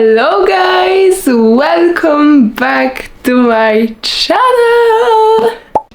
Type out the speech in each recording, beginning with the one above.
Hello guys, welcome back to my channel!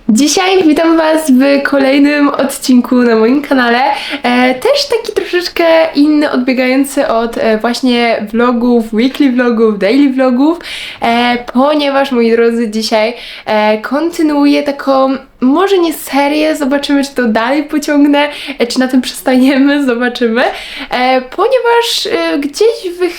Dzisiaj witam Was w kolejnym odcinku na moim kanale. E, też taki troszeczkę inny, odbiegający od e, właśnie vlogów, weekly vlogów, daily vlogów, e, ponieważ moi drodzy, dzisiaj e, kontynuuję taką, może nie serię, zobaczymy czy to dalej pociągnę, e, czy na tym przestaniemy, zobaczymy, e, ponieważ e, gdzieś w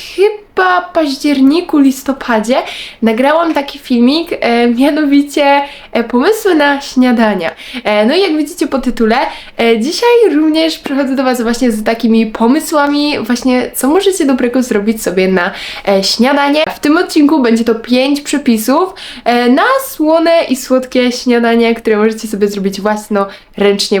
chyba październiku, listopadzie nagrałam taki filmik, e, mianowicie e, pomysły na śniadania. E, no i jak widzicie po tytule, e, dzisiaj również przychodzę do Was właśnie z takimi pomysłami, właśnie co możecie dobrego zrobić sobie na e, śniadanie. W tym odcinku będzie to 5 przepisów e, na słone i słodkie śniadanie, które możecie sobie zrobić własnoręcznie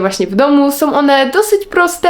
właśnie w domu. Są one dosyć proste,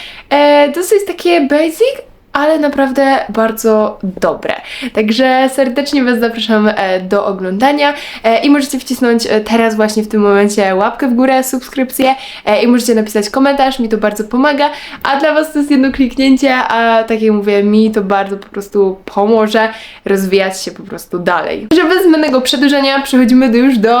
e, dosyć takie basic, ale naprawdę bardzo dobre. Także serdecznie Was zapraszam e, do oglądania e, i możecie wcisnąć e, teraz właśnie w tym momencie łapkę w górę, subskrypcję i możecie napisać komentarz, mi to bardzo pomaga, a dla Was to jest jedno kliknięcie, a tak jak mówię, mi to bardzo po prostu pomoże rozwijać się po prostu dalej. Że bez zbędnego przedłużenia przechodzimy już do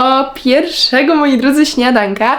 pierwszego, moi drodzy, śniadanka,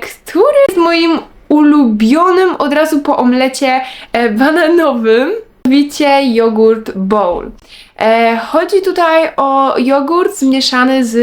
który jest moim ulubionym od razu po omlecie e, bananowym. Mianowicie jogurt bowl. E, chodzi tutaj o jogurt zmieszany z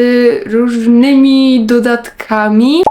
różnymi dodatkami.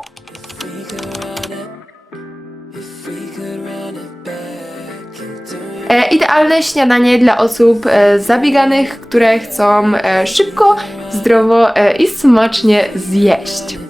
E, idealne śniadanie dla osób e, zabieganych, które chcą e, szybko, zdrowo e, i smacznie zjeść.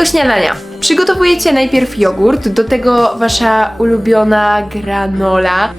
Do śniadania. Przygotowujecie najpierw jogurt, do tego wasza ulubiona granola,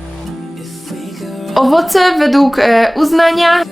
owoce według e, uznania,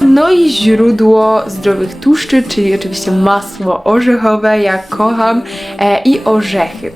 no i źródło zdrowych tłuszczy, czyli oczywiście masło orzechowe, ja kocham, e, i orzechy.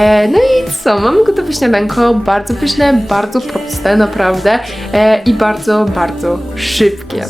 E, no i co, mamy gotowe śniadanko, bardzo pyszne, bardzo proste, naprawdę e, i bardzo, bardzo szybkie.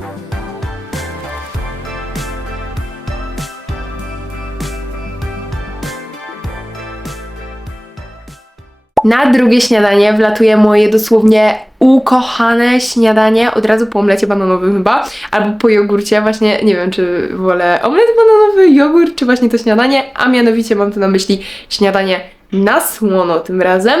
Na drugie śniadanie wlatuje moje dosłownie ukochane śniadanie, od razu po omlecie bananowym chyba, albo po jogurcie, właśnie nie wiem, czy wolę omlet bananowy, jogurt, czy właśnie to śniadanie, a mianowicie mam tu na myśli śniadanie na słono tym razem.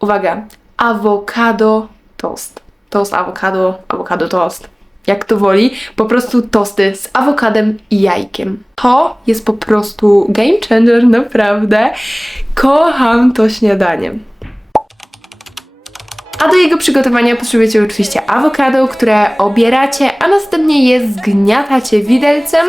Uwaga, awokado toast. Toast awokado, awokado toast. Jak to woli, po prostu tosty z awokadem i jajkiem. To jest po prostu game changer, naprawdę. Kocham to śniadanie. A do jego przygotowania potrzebujecie oczywiście awokado, które obieracie, a następnie je zgniatacie widelcem.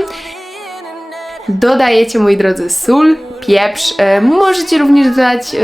Dodajecie, moi drodzy, sól, pieprz. E, możecie również dodać e,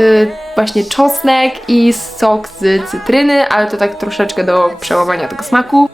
właśnie czosnek i sok z cytryny, ale to tak troszeczkę do przełamania tego smaku.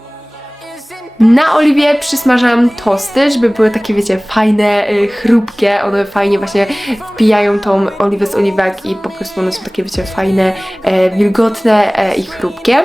Na oliwie przysmażam tosty, żeby były takie, wiecie, fajne, y, chrupkie. One fajnie właśnie wpijają tą oliwę z oliwek i po prostu one są takie, wiecie, fajne, e, wilgotne e, i chrupkie.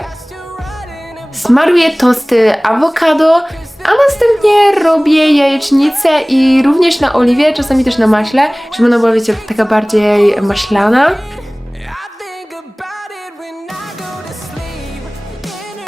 Smaruję tosty awokado, a następnie robię jajecznicę i również na oliwie, czasami też na maśle, żeby ona była, wiecie, taka bardziej maślana.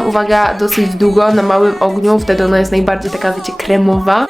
Uwaga, dosyć długo, na małym ogniu, wtedy ona jest najbardziej taka, wiecie, kremowa.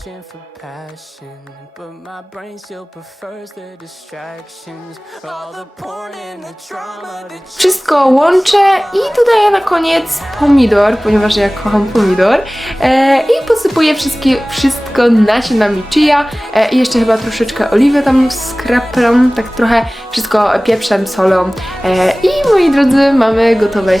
Searching for passion, but my brain still prefers the distractions. All the porn and the trauma that Wszystko łączę i dodaję na koniec pomidor, ponieważ ja kocham pomidor. E, I posypuję wszystkie, wszystko nasionami chia e, i jeszcze chyba troszeczkę oliwy tam skraplam, tak trochę wszystko pieprzem, solą. E, I moi drodzy, mamy gotowe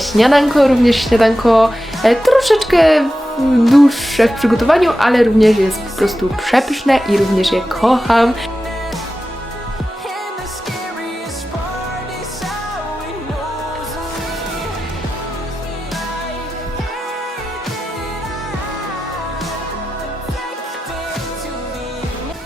śniadanko, również śniadanko e, troszeczkę dłuższe w przygotowaniu, ale również jest po prostu przepyszne i również je kocham.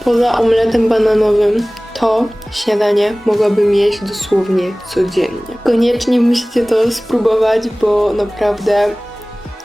Poza omletem bananowym to śniadanie mogłabym jeść dosłownie codziennie. Koniecznie musicie to spróbować, bo naprawdę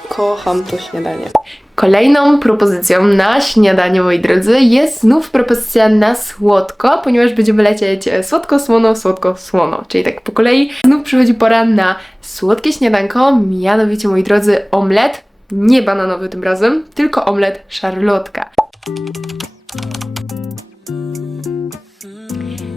kocham to śniadanie. Kolejną propozycją na śniadanie, moi drodzy, jest znów propozycja na słodko, ponieważ będziemy lecieć e, słodko, słono, słodko, słono, czyli tak po kolei. Znów przychodzi pora na słodkie śniadanko, mianowicie, moi drodzy, omlet, nie bananowy tym razem, tylko omlet szarlotka.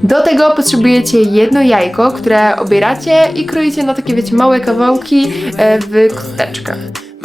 Do tego potrzebujecie jedno jajko, które obieracie i kroicie na takie, wiecie, małe kawałki e, w kosteczkę.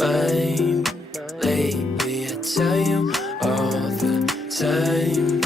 Mine. Lately, I tell you all the time,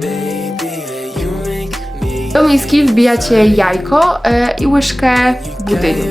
baby, that you make me Do miski wbijacie jajko e, i łyżkę budyni.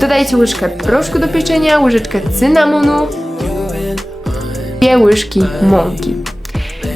Dodajecie łyżkę proszku do pieczenia, łyżeczkę cynamonu, dwie łyżki mąki.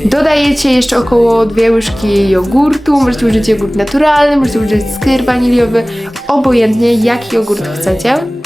Dodajecie jeszcze około dwie łyżki jogurtu, możecie użyć jogurt naturalny, możecie użyć skyr waniliowy, obojętnie jaki jogurt chcecie.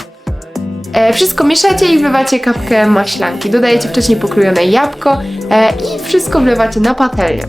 E, wszystko mieszacie i wlewacie kapkę maślanki. Dodajecie wcześniej pokrojone jabłko e, i wszystko wlewacie na patelnię.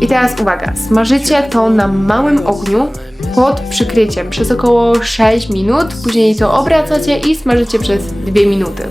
I teraz uwaga, smażycie to na małym ogniu pod przykryciem przez około 6 minut, później to obracacie i smażycie przez 2 minuty.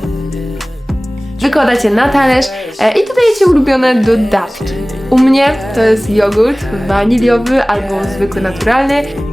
Wykładacie na talerz e, i dodajecie ulubione dodatki. U mnie to jest jogurt waniliowy albo zwykły naturalny.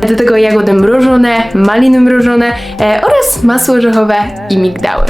Do tego jagody mrożone, maliny mrożone e, oraz masło orzechowe i migdały.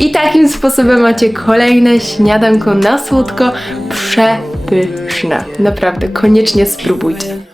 I takim sposobem macie kolejne śniadanko na słodko przepyszne. Naprawdę, koniecznie spróbujcie.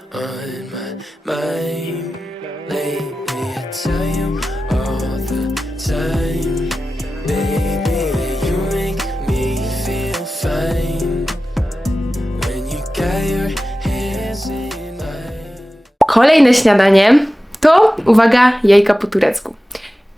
Kolejne śniadanie to, uwaga, jajka po turecku.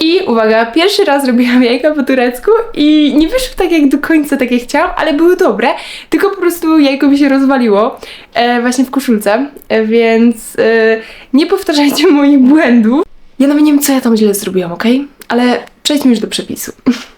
I uwaga, pierwszy raz robiłam jajka po turecku i nie wyszły tak jak do końca tak jak chciałam, ale były dobre, tylko po prostu jajko mi się rozwaliło e, właśnie w koszulce, e, więc e, nie powtarzajcie moich błędów. Ja nawet nie wiem, co ja tam źle zrobiłam, ok? Ale przejdźmy już do przepisu.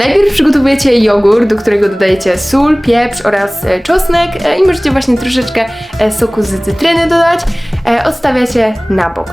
Najpierw przygotowujecie jogurt, do którego dodajecie sól, pieprz oraz e, czosnek e, i możecie właśnie troszeczkę e, soku z cytryny dodać. Odstawiacie na bok.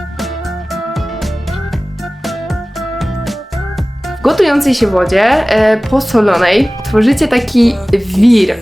Gotującej się wodzie e, posolonej tworzycie taki wir.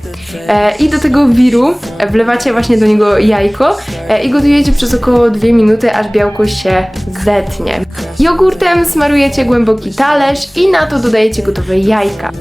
E, I do tego wiru wlewacie właśnie do niego jajko e, i gotujecie przez około 2 minuty, aż białko się zetnie. Jogurtem smarujecie głęboki talerz i na to dodajecie gotowe jajka.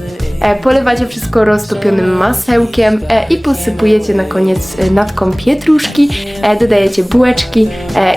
E, polewacie wszystko roztopionym masełkiem e, i posypujecie na koniec e, natką pietruszki, dodajecie bułeczki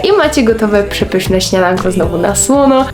i macie gotowe przepyszne śniadanko znowu na słono.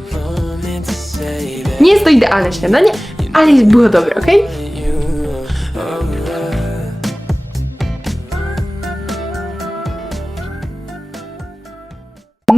Nie jest to idealne śniadanie, ale było dobre, ok?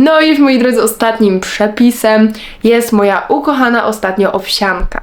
No i już moi drodzy, ostatnim przepisem jest moja ukochana ostatnio owsianka.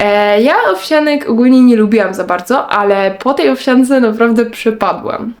E, ja owsianek ogólnie nie lubiłam za bardzo, ale po tej owsiance naprawdę przepadłam.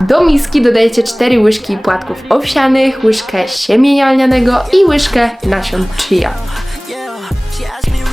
Do miski dodajecie 4 łyżki płatków owsianych, łyżkę siemienia i łyżkę nasion chia.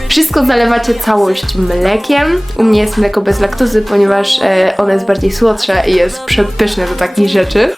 Wszystko zalewacie całość mlekiem. U mnie jest mleko bez laktozy, ponieważ e, ono jest bardziej słodsze i jest przepyszne do takich rzeczy.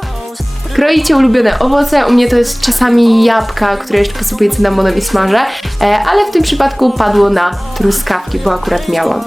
Kroicie ulubione owoce, u mnie to jest czasami jabłka, które jeszcze posypuję cynamonem i smażę, e, ale w tym przypadku padło na truskawki, bo akurat miałam.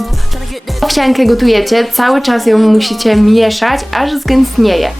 Owsiankę gotujecie, cały czas ją musicie mieszać, aż zgęstnieje.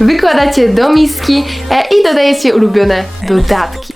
Wykładacie do miski e, i dodajecie ulubione dodatki.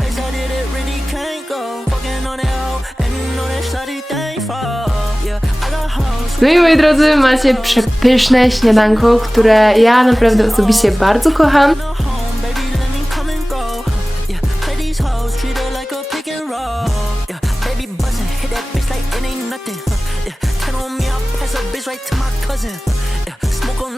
No i moi drodzy, macie przepyszne śniadanko, które ja naprawdę osobiście bardzo kocham.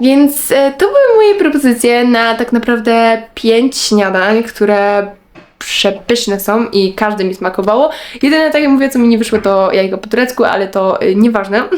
Więc e, to były moje propozycje na tak naprawdę pięć śniadań, które przepyszne są i każde mi smakowało. Jedyne, tak jak mówię, co mi nie wyszło, to jajko po turecku, ale to y, nieważne.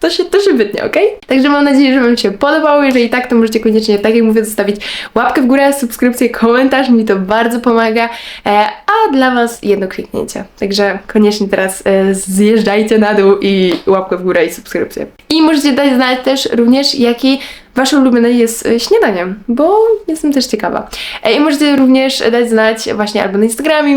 To się, to się wytnie, ok? Także mam nadzieję, że Wam się podobało. Jeżeli tak, to możecie koniecznie, tak jak mówię, zostawić łapkę w górę, subskrypcję, komentarz. Mi to bardzo pomaga. E, a dla Was jedno kliknięcie. Także koniecznie teraz e, zjeżdżajcie na dół i łapkę w górę i subskrypcję. I możecie dać znać też również, jaki Wasze ulubione jest e, śniadaniem, bo jestem też ciekawa. E, I możecie również dać znać właśnie albo na Instagramie,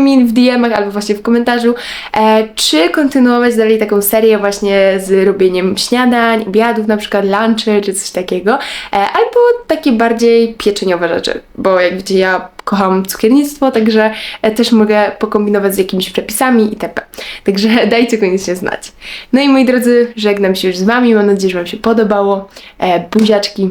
mi w DM-ach, albo właśnie w komentarzu, e, czy kontynuować dalej taką serię właśnie z robieniem śniadań, obiadów, na przykład lunchy, czy coś takiego, albo takie bardziej pieczeniowe rzeczy, bo jak wiecie, ja kocham cukiernictwo, także e, też mogę pokombinować z jakimiś przepisami itp. Także dajcie koniecznie znać. No i moi drodzy, żegnam się już z Wami, mam nadzieję, że Wam się podobało. E, buziaczki,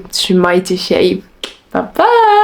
trzymajcie się i pa pa!